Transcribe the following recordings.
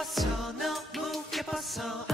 예뻤어 너무 예뻤어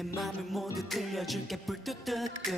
내 맘을 모두 들려줄게. 불뚝뚝뚝.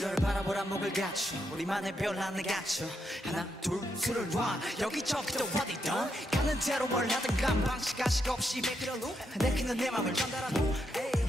널 바라보라 목을 갖춰 우리만의 별 하나 갖춰 하나 둘 술을 와. 여기저기 또 어디든 가는 대로 뭘 하든 간 방식 가식 없이 매끄러루 내키는 내 맘을 전달하고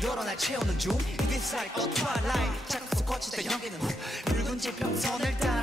너로 날 채우는 중. 이딘 사이 또 트와라이 자꾸 거치다 여기는 붉은 지평선을 따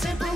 simple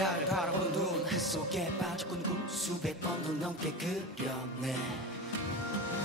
나를 바라본 눈 그 햇속에 빠져꾼 꿈 수백 번도 넘게 그려내.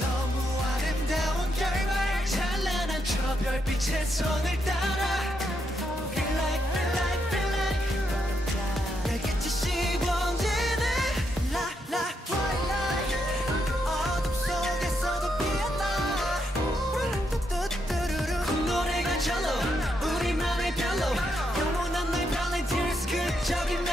너무 아름다운 결말 찬란한 저 별빛에 손을